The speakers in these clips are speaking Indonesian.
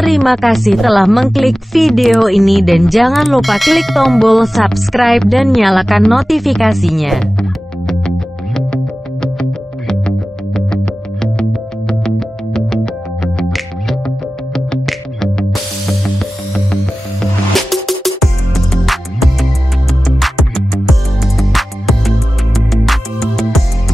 Terima kasih telah mengklik video ini dan jangan lupa klik tombol subscribe dan nyalakan notifikasinya.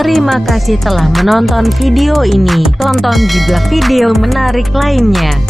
Terima kasih telah menonton video ini. Tonton juga video menarik lainnya.